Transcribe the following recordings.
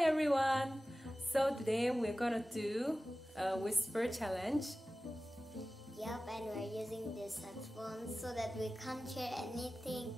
Hi everyone! So today we're gonna do a whisper challenge. Yep, and we're using this headphones so that we can't hear anything.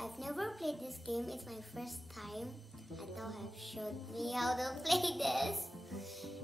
I've never played this game, it's my first time. Adele have showed me how to play this.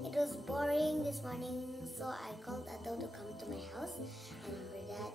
It was boring this morning, so I called Adele to come to my house, and after that,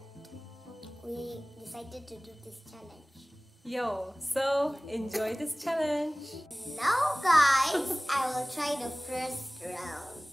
we decided to do this challenge. Yo, so enjoy this challenge. Now, guys, I will try the first round.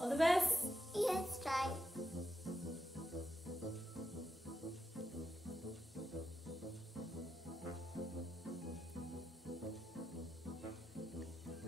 All the best! Yes, try.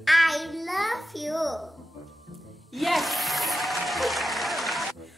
I love you. Yes!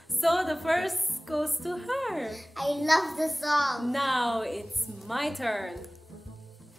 So the first goes to her. I love the song. Now it's my turn.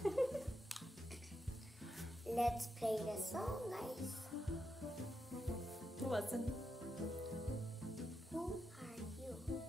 Let's play the song, guys. Who wasn't? Who are you?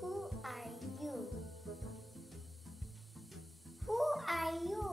Who are you? Who are you?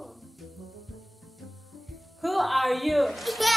Who are you?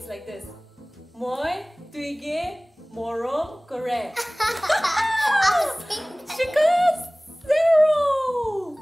It's like this. Moi tuige morom kore. She got zero.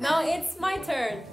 Now it's my turn.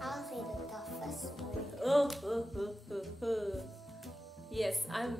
I'll say the toughest. Oh, oh, oh, oh, oh. Yes, I'm.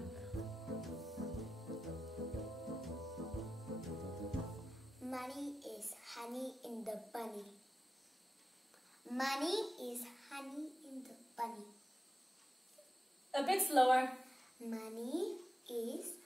Money is honey in the bunny. Money is honey in the bunny. A bit slower. Money is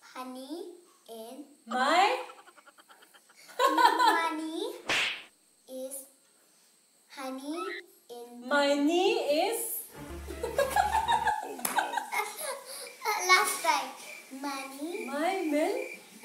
honey in My money is honey in my knee is. last time. Money My man.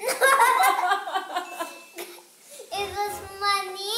it was money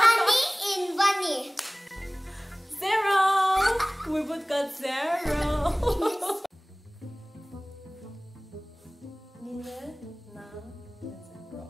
honey in bunny. Zero. We both got zero. Nina na mezenro.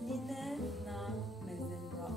Nina na mezenro.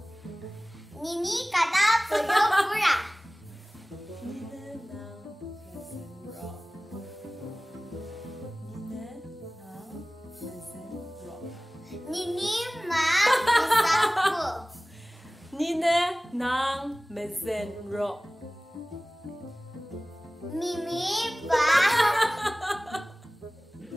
Nini kata puyo pura.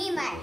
Nina mimar.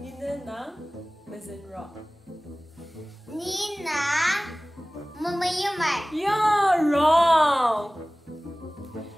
Nina nang mezenro. Nina mamayumar. You're wrong.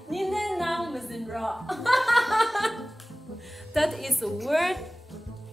Nina nang mezenro. that is a word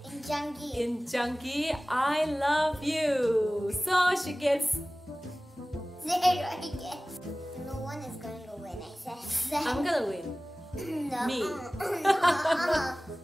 In Changi. in Changi. I love you. So she gets. Zero again. No one is going to win, I said. I'm gonna win. No. me.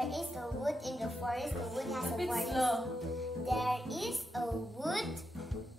There is a wood in the forest. The wood has A a bit slow. There is a wood.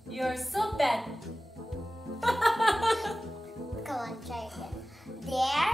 You're so bad. Come on, try again. There.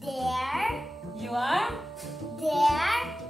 There. You are? There.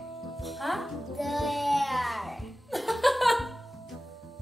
Huh? There.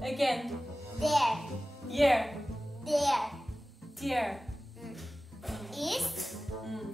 Again. There. Here. There. Dear. Is. Mm.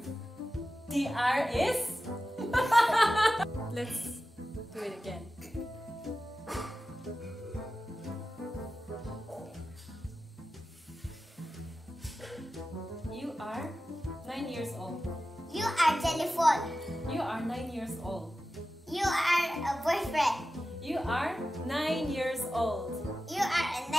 DR is. Let's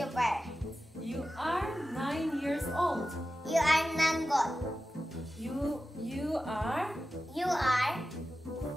YouTuber. You are nine years old. You are non-god. You you are You are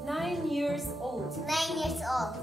nine years old. nine years old.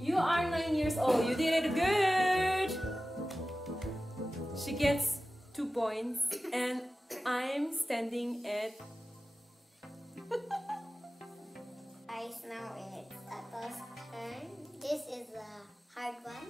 You are nine years old. You did it good. She gets two points, and I'm standing at. I now it's This is a hard one.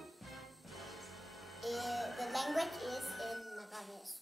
Eh, the language is in Nagamese.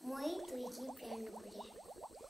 Muy tuigi piano.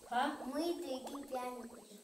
Huh? Muy tuigi piano buri.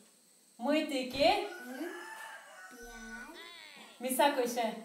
Muy tiki. Hmm? Pian. Misa question.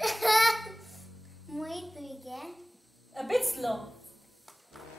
Muy. A bit slow.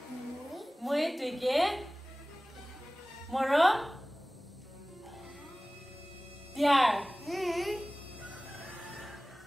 Muy. Muy tiki. Moro. Diar. Hmm.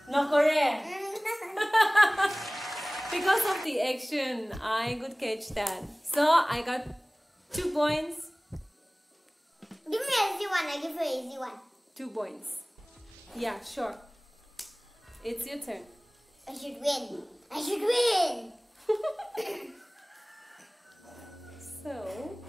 No correct. Hmm. Because of the action, I could catch that. So I got two points. Give me an easy one. I give you an easy one. Two points. Yeah, sure. It's your turn. I should win. I should win. So.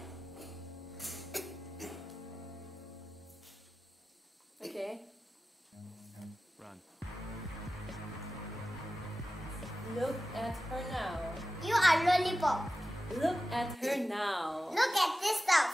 Look at her now. You are lollipop. Look at her now. Look at this stuff.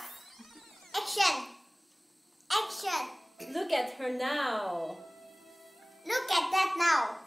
Action. Action. Look at her now. Look at that now.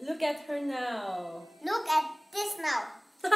Look at her now. Look at this now. Look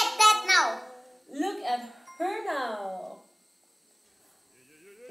at that now. Look at her now.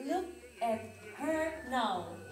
Look at her now.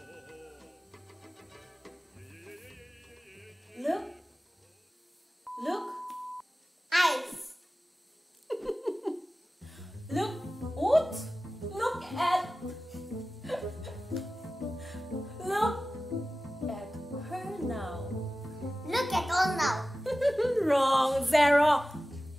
Wrong, zero.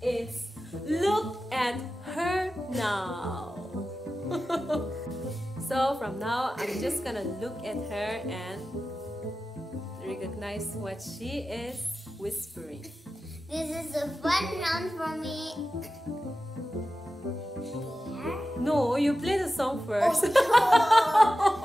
It's look at her now. so from now, I'm just gonna look at her and recognize what she is whispering. This is a fun round for me. There. No, you play the song first. Oh, Wait,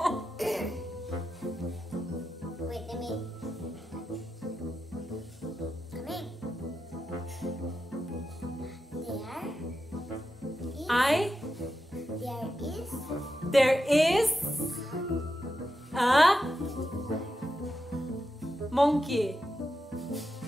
monkey.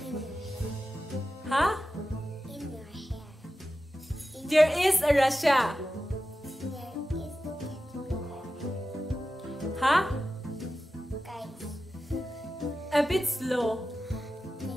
in your Huh? in your hair. In There is a Russia. there is a caterpillar. Huh? Guys, A bit slow. there,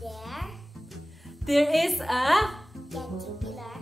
there, There is a caterpillar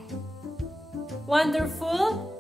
wonderful.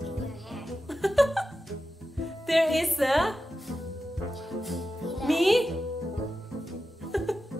in your hair. there is a. me.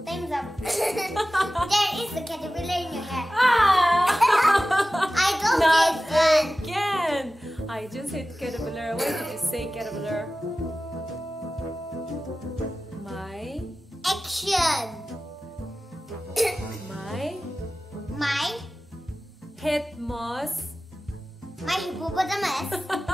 Time's up. there is a caterpillar in your hair. Ah! I don't Not get again. I just hit caterpillar. Why did you say caterpillar? My, Action. my My, head moss. my hippopotamus,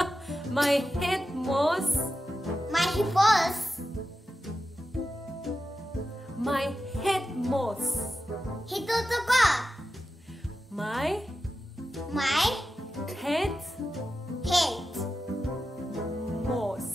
my head moss. my hippos, My head moss. hitutuko, My my head head, moss.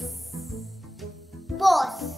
boss,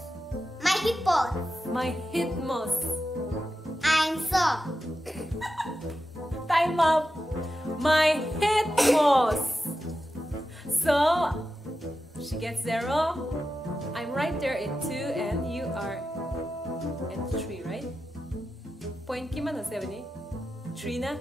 my hippos. My head moss. I'm so. Time up my head was. So she gets zero. I'm right there in two and you are at three, right? Point gimana seven ni? Three na?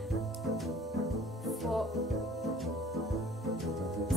Four.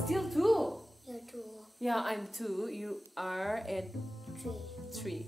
Still two. You're two, Yeah, I'm two. You are at three. three.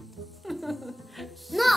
No!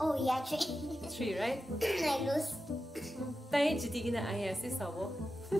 Oh, yeah, three. three, right? I lose. Gina ayah si sabo. Do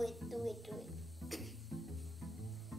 it, do it, do it.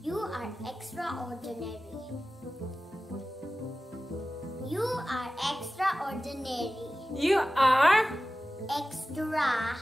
You are extraordinary. You are extraordinary. You are Extra.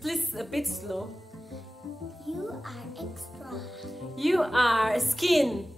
please a bit slow. You are extra. You are skin.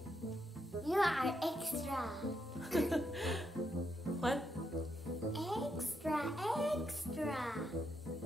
You are extra. What? Extra, extra.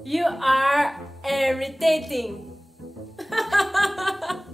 You are irritating.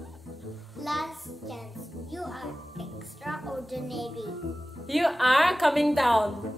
extraordinary. You are coming down.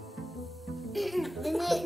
the next,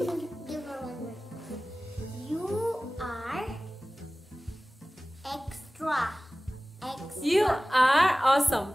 give one more. You are extra. Extra. You are awesome.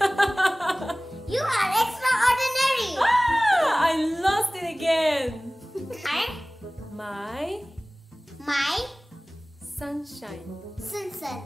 You are extraordinary. Ah, I lost it again. Are My my sunshine. sunset.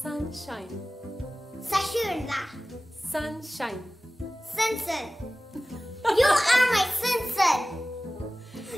Sunshine. Sashurna. Sunshine. Sunset. You are my sunset.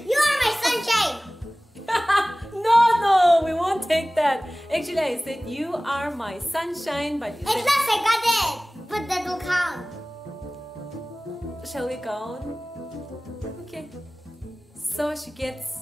You are my sunshine. no, no, we won't take that. Actually, I said you are my sunshine, but you At said, last I got it. But that will count. shall we go? On? Okay. So she gets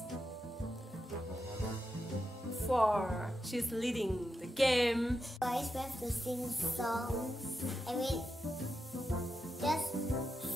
four. She's leading game. Guys, we have to sing songs. I mean, just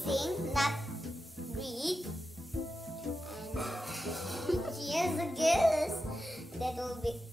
sing, not read. And has a guess. That will be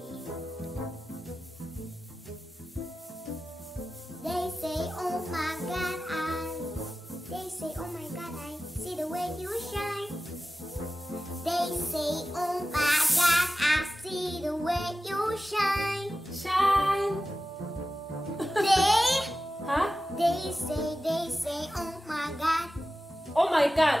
my god.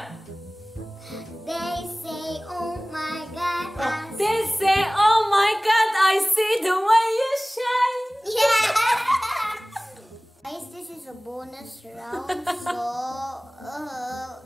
They say, oh my God, Oh, they say, oh my god, I see the way you shine. Yeah. Guys, this is a bonus round, so uh,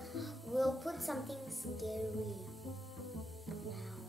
we'll put something scary now.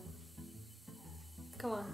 Come on.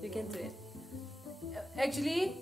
You can do it. Actually,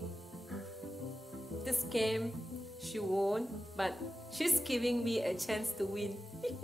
this game she won, but she's giving me a chance to win.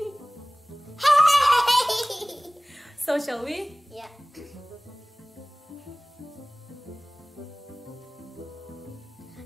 So shall we? yeah.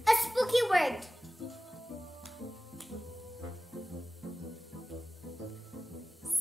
A spooky word.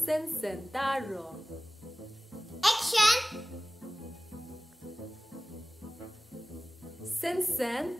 Sensen Daro. Action. Sensen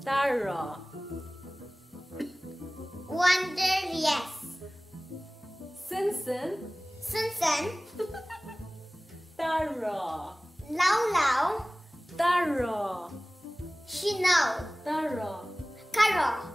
Daro. Wonder, yes. Sensen Sun Sun. Daro. Lau Lau. Daro. Shinao. Daro. Karo.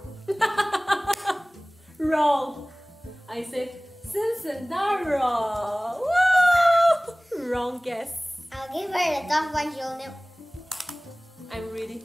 Wrong. I said Sensen Daro. Woo! Wrong guess. I'll give her the top one she'll know. I'm ready.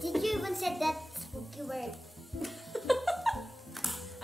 Did you even say that spooky word?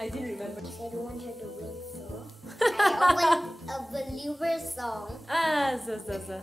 I didn't remember. I don't want her to win, so I opened a believer song. Ah, so, so, so.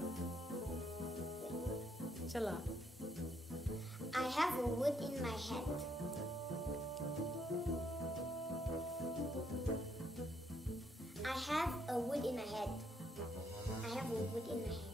Chala. I have a wood in my head. I have a wood in my head. I have a wood in my head.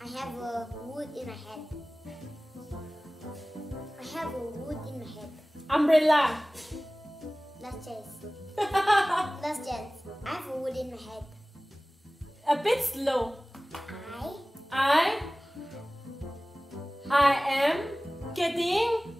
I have a wood in my head have a wood in my head. Umbrella. Last chance. Last chance. I have a wood in my head. A bit slow. I. I. I am getting.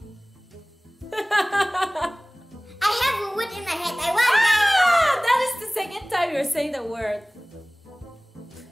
I have a wood in my head. I want. Ah, that is the second time you're saying the word.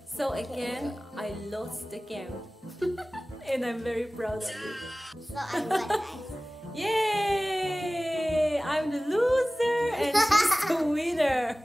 So again, I lost the game. and I'm very proud of you. So I won, guys. Yay! I'm the loser and she's the winner.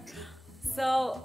So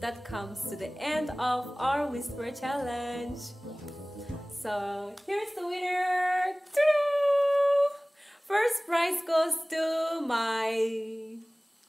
that comes to the end of our whisper challenge. So here's the winner. First prize goes to my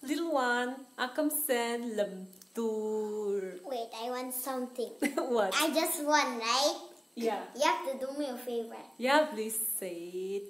little one, Akam Sen Lamtur. Wait, I want something. what? I just won, right? Yeah. You have to do me a favor. Yeah, please say it.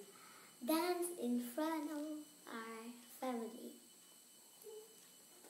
Dance in front of our family.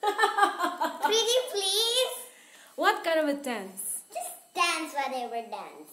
Pretty please. What kind of a dance? Just dance whatever dance.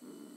Hmm.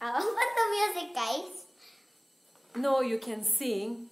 Uh, I'll open the music, guys. No, you can sing.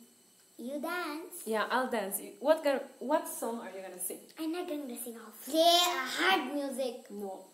You dance. Yeah, I'll dance. What kind of, what song are you gonna sing? I'm not going to sing. I'll play a hard music. No.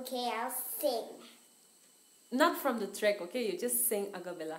Okay, I'll sing. Not from the track, okay? You just sing agabella.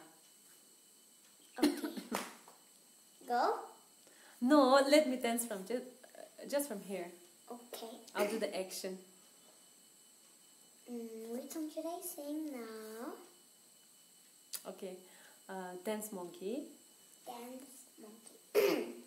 Okay. Go. No, let me dance from just, uh, just from here. Okay. I'll do the action. Mm, which song should I sing now? Okay. Uh, dance monkey. Dance monkey.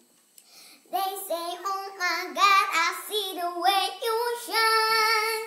they say, Oh my God, I see the way you shine.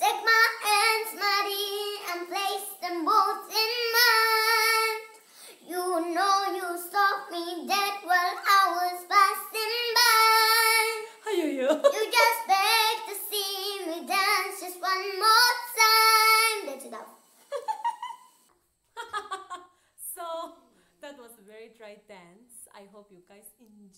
Take my hands, mighty, and place them both in